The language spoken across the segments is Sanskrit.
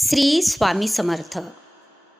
श्री स्वामी समर्थ.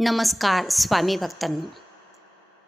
नमस्कार स्वामी भक्तांनो.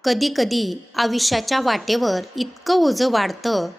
कधीकधी आयुष्याच्या वाटेवर इतकं ओझं वाढतं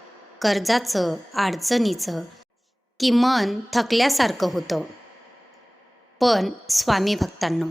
कर्जाचं अडचणीचं की मन थकल्यासारखं होतं. पण स्वामी भक्तांनो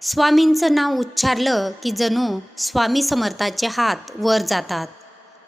स्वामींचं नाव उच्चारलं की जणू स्वामी समर्थाचे हात वर जातात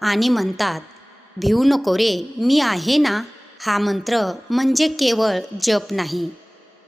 आणि म्हणतात भिवू नको रे मी आहे ना? हा मंत्र म्हणजे केवळ जप नाही.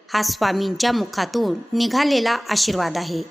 हा स्वामींच्या मुखातून निघालेला आशीर्वाद आहे.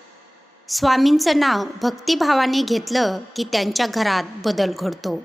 स्वामींचं नाव भक्तिभावाने घेतलं की त्यांच्या घरात बदल घडतो.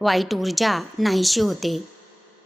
वाईट ऊर्जा नाहीशी होते.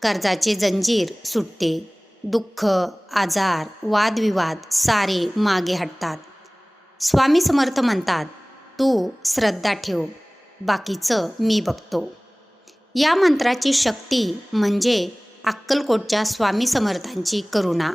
कर्जाचे जंजीर सुटते. दुःख आजार वादविवाद सारे मागे हटतात. स्वामी समर्थ म्हणतात तू श्रद्धा ठेव बाकीचं मी बघतो. या मंत्राची शक्ती म्हणजे अक्कलकोटच्या स्वामी समर्थांची करुणा.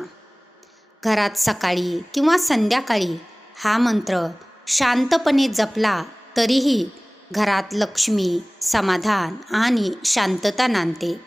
घरात सकाळी किंवा संध्याकाळी हा मंत्र शांतपणे जपला तरीही घरात लक्ष्मी समाधान आणि शांतता नांदते.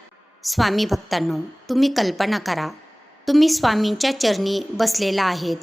स्वामी भक्तांनो तुम्ही कल्पना करा. तुम्ही स्वामींच्या चरणी बसलेला आहेत.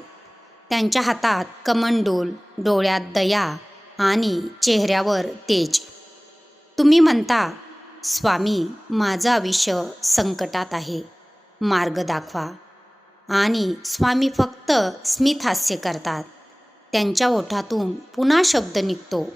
त्यांच्या हातात कमंडोल डोळ्यात दया आणि चेहऱ्यावर तेज. तुम्ही म्हणता स्वामी माझं आयुष्य संकटात आहे. मार्ग दाखवा. आणि स्वामी फक्त स्मितहास्य करतात. त्यांच्या ओठातून पुन्हा शब्द निघतो.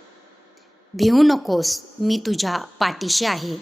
भिवू नकोस मी तुझ्या पाठीशी आहे.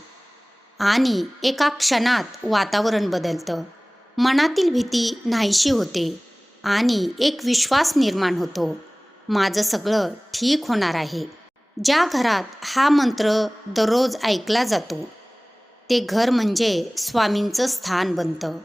आणि एका क्षणात वातावरण बदलतं. मनातील भीती नाहीशी होते आणि एक विश्वास निर्माण होतो. माझं सगळं ठीक होणार आहे. ज्या घरात हा मंत्र दररोज ऐकला जातो ते घर म्हणजे स्वामींचं स्थान बनतं.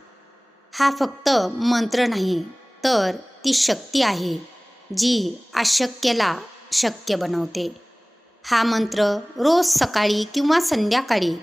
हा फक्त मंत्र नाही तर ती शक्ती आहे जी अशक्यला शक्य बनवते. हा मंत्र रोज सकाळी किंवा संध्याकाळी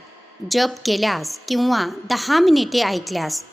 जप केल्यास किंवा दहा मिनिटे ऐकल्यास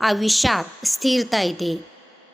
आयुष्यात स्थिरता येते.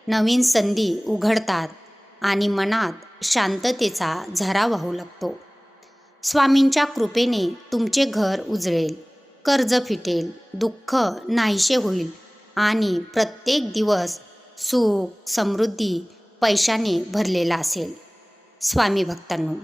नवीन संधी उघडतात आणि मनात शांततेचा झरा वाहू लागतो. स्वामींच्या कृपेने तुमचे घर उजळेल कर्ज फिटेल दुःख नाहीसे होईल आणि प्रत्येक दिवस सुख समृद्धी पैशाने भरलेला असेल. स्वामी भक्तांनो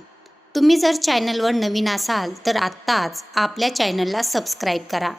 तुम्ही जर चॅनलवर नवीन असाल तर आत्ताच आपल्या चॅनलला सबस्क्राईब करा.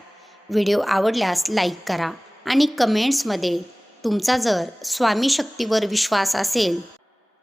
व्हिडिओ आवडल्यास लाईक करा आणि कमेंट्समध्ये तुमचा जर स्वामी शक्तीवर विश्वास असेल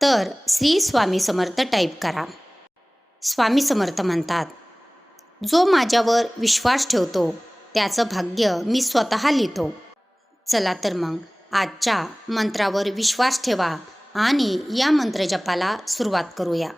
तर श्री स्वामी समर्थ टाईप करा. स्वामी समर्थ म्हणतात जो माझ्यावर विश्वास ठेवतो त्याचं भाग्य मी स्वतः लिहितो. चला तर मग आजच्या मंत्रावर विश्वास ठेवा आणि या मंत्रजपाला सुरुवात करूया.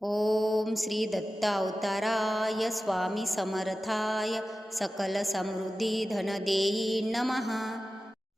ओम श्री दत्त अवताराय स्वामी समर्थाय सकल समृद्धी धन देई नमः.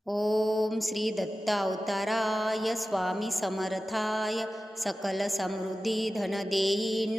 ओम श्री दत्तावताराय स्वामी समर्थाय सकल समृद्धी धन देई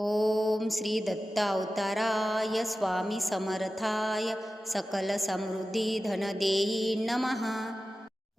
नमः ओम श्री दत्तावताराय स्वामी समर्थाय सकल समृद्धी धन देई नमः।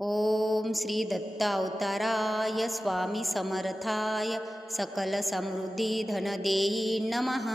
ओम श्री दत्तावताराय स्वामी समर्थाय सकल समृद्धी धन देई नमः।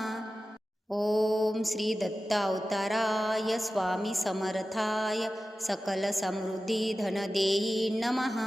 ओम श्री दत्तावताराय स्वामी समर्थाय सकल समृद्धी धन देई नमः।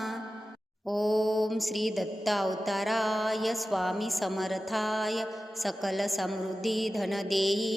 ओम श्री दत्तावताराय स्वामी समर्थाय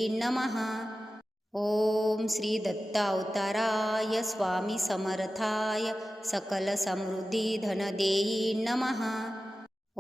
नमः। ओम श्री दत्तावताराय स्वामी नमः।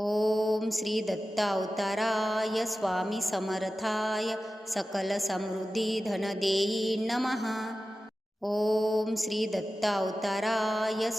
ओम श्री दत्तावताराय स्वामी समर्थाय नमः। ओम श्री दत्तावताराय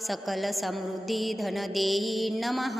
स्वामी समर्थाय सकल समृद्धी धन देई नमः।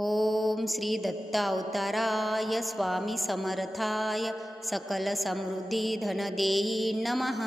ओम श्री दत्तावताराय स्वामी समर्थाय सकल समृद्धी धन देई नमः।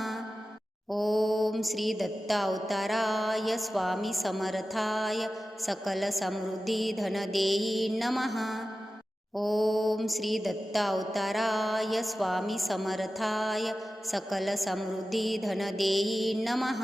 ओम श्री दत्तावताराय स्वामी समर्थाय सकल नमः। ओम श्री दत्तावताराय स्वामी समर्थाय सकल समृद्धी धन देई नमः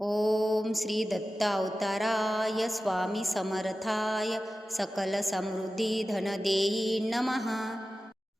ओम श्री दत्तावताराय स्वामी समर्थाय सकल समृद्धी धन देई नमः।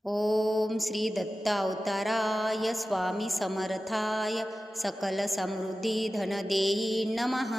ॐ श्री दत्तावताराय स्वामी समर्थाय सकलसमृद्धिधनदेयी नमः।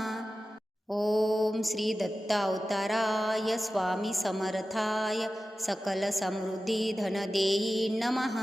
ॐ श्री दत्तावताराय स्वामी समर्थाय सकलसमृद्धिधनदेयी नमः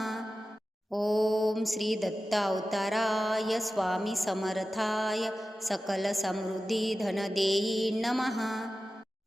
ॐ श्री दत्तावताराय स्वामी समर्थाय नमः।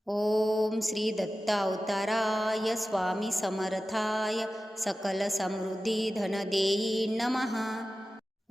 ॐ श्री दत्तावताराय स्वामी समर्थाय सकलसमृद्धिधनदेयी नमः।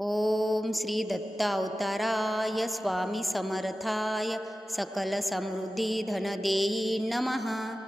ॐ श्री दत्तावताराय स्वामी समर्थाय सकलसमृद्धिधनदेयी नमः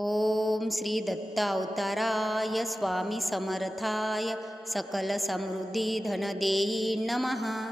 ॐ श्री दत्तावताराय स्वामी समर्थाय सकलसमृद्धिधनदेयी नमः।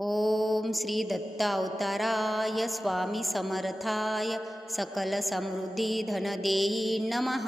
ॐ श्री दत्तावताराय स्वामी समर्थाय सकलसमृद्धिधनदेयी नमः।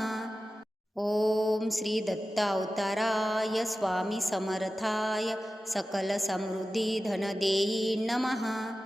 ॐ श्री दत्तावताराय स्वामी समर्थाय सकलसमृद्धिधनदेयी नमः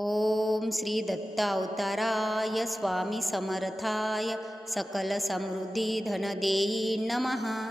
ॐ श्री दत्तावताराय स्वामी समर्थाय सकलसमृद्धिधनदेयी नमः।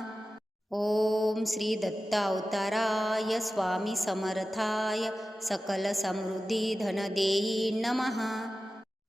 ॐ श्री दत्तावताराय स्वामी समर्थाय सकलसमृद्धिधनदेयी नमः।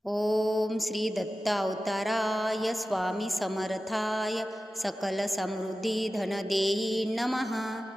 ॐ श्री दत्तावताराय स्वामी समर्थाय सकलसमृद्धिधनदेयी नमः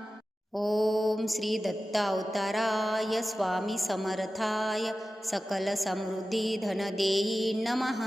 ॐ श्री दत्तावताराय स्वामी समर्थाय सकलसमृद्धिधनदेयी नमः।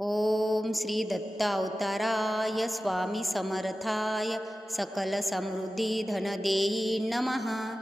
ॐ श्री दत्तावताराय स्वामी समर्थाय सकलसमृद्धिधनदेयी नमः।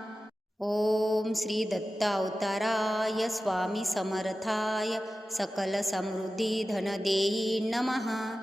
ॐ श्री दत्तावताराय स्वामी समर्थाय सकलसमृद्धिधनदेयी नमः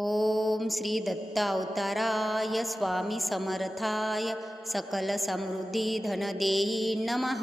ॐ श्री दत्तावताराय स्वामी समर्थाय सकलसमृद्धिधनदेयी नमः।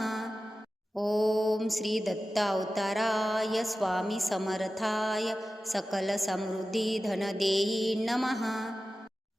ॐ श्री दत्तावताराय स्वामी समर्थाय सकलसमृद्धिधनदेयी नमः।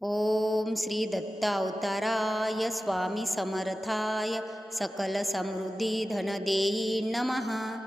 ॐ श्री दत्तावताराय स्वामी समर्थाय सकलसमृद्धिधनदेयी नमः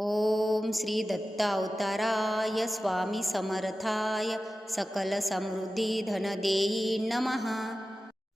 ॐ श्री दत्तावताराय स्वामी समर्थाय सकलसमृद्धिधनदेयी नमः।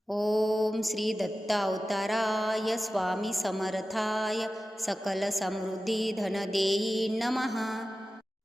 ॐ श्री दत्तावताराय स्वामी समर्थाय सकलसमृद्धिधनदेयी नमः।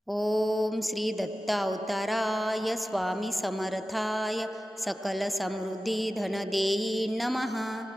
ॐ श्री दत्तावताराय स्वामी समर्थाय सकलसमृद्धिधनदेयी नमः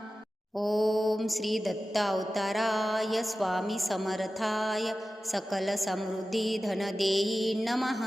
ॐ श्री दत्तावताराय स्वामी समर्थाय सकलसमृद्धिधनदेयी नमः।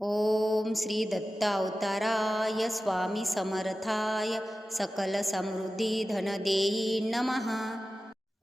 ॐ श्री दत्तावताराय स्वामी समर्थाय सकलसमृद्धिधनदेयी नमः।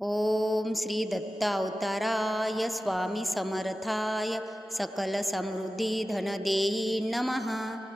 ॐ श्री दत्तावताराय स्वामी समर्थाय सकलसमृद्धिधनदेयी नमः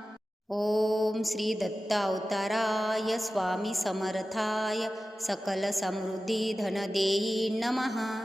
ॐ श्री दत्तावताराय स्वामी समर्थाय सकलसमृद्धिधनदेयी नमः।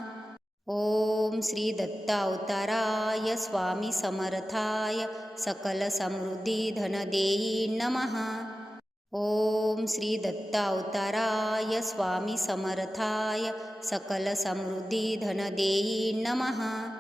ॐ श्री दत्तावताराय स्वामी समर्थाय सकलसमृद्धिधनदेयी नमः। ॐ श्री दत्तावताराय स्वामी समर्थाय सकलसमृद्धिधनदेयी नमः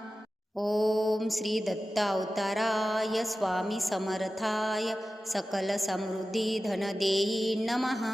ॐ श्री दत्तावताराय स्वामी समर्थाय सकलसमृद्धिधनदेयी नमः।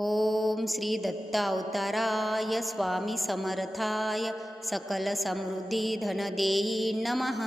ॐ श्री दत्तावताराय स्वामी समर्थाय सकलसमृद्धिधनदेयी नमः।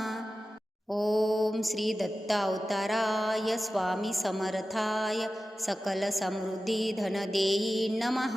ॐ श्री दत्तावताराय स्वामी समर्थाय सकलसमृद्धिधनदेयी नमः।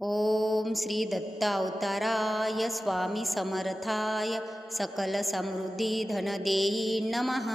ॐ श्री दत्तावताराय स्वामी समर्थाय सकलसमृद्धिधनदेयी नमः।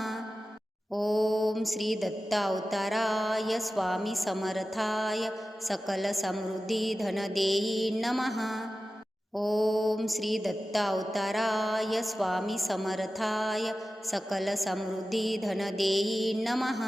ॐ श्री दत्तावताराय स्वामी समर्थाय सकलसमृद्धिधनदेयी नमः। ॐ श्री दत्तावताराय स्वामी समर्थाय सकलसमृद्धिधनदेयी नमः।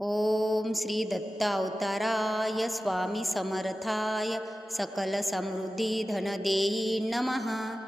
ॐ श्री दत्तावताराय स्वामी समर्थाय सकलसमृद्धिधनदेयी नमः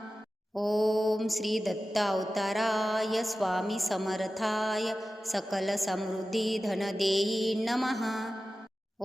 ॐ श्री दत्तावताराय स्वामी समर्थाय सकलसमृद्धिधनदेयी नमः।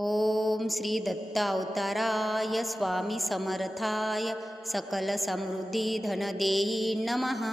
ॐ श्री दत्तावताराय स्वामी समर्थाय सकलसमृद्धिधनदेयी नमः।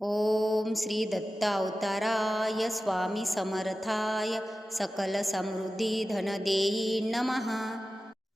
ॐ श्री दत्तावताराय स्वामी समर्थाय सकलसमृद्धिधनदेयी नमः।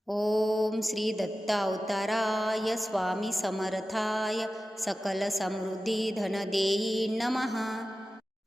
ॐ श्री दत्तावताराय स्वामी समर्थाय सकलसमृद्धिधनदेयी नमः।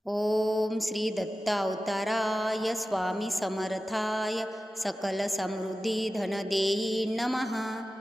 ॐ श्री दत्तावताराय स्वामी समर्थाय सकलसमृद्धिधनदेयी नमः